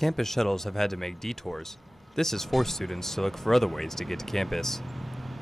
campus shuttles have had to make detours. This has forced students to look for other ways to get to campus.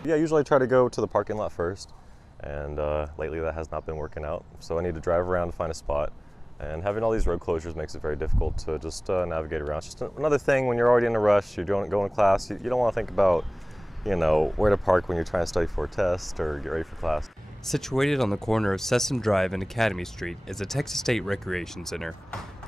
Yeah, usually I try to go to the parking lot first, and uh, lately that has not been working out. So I need to drive around to find a spot. And having all these road closures makes it very difficult to just uh, navigate around. It's just another thing when you're already in a rush, you're doing, going to class, you, you don't want to think about, you know, where to park when you're trying to study for a test or get ready for class. Situated on the corner of Sessom Drive and Academy Street is the Texas State Recreation Center.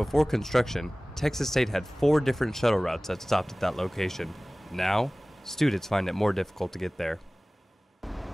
Before construction, Texas State had four different shuttle routes that stopped at that location. Now, students find it more difficult to get there.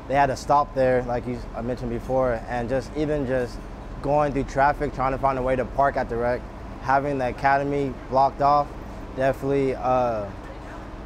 They had to stop there, like you, I mentioned before, and just even just going through traffic, trying to find a way to park at the rec, having the academy blocked off, definitely uh,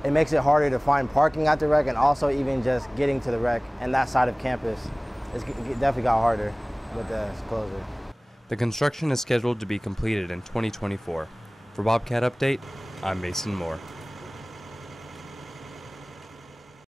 it makes it harder to find parking at the rec, and also even just getting to the rec and that side of campus. It's, it definitely got harder with the closure. The construction is scheduled to be completed in 2024. For Bobcat Update, I'm Mason Moore.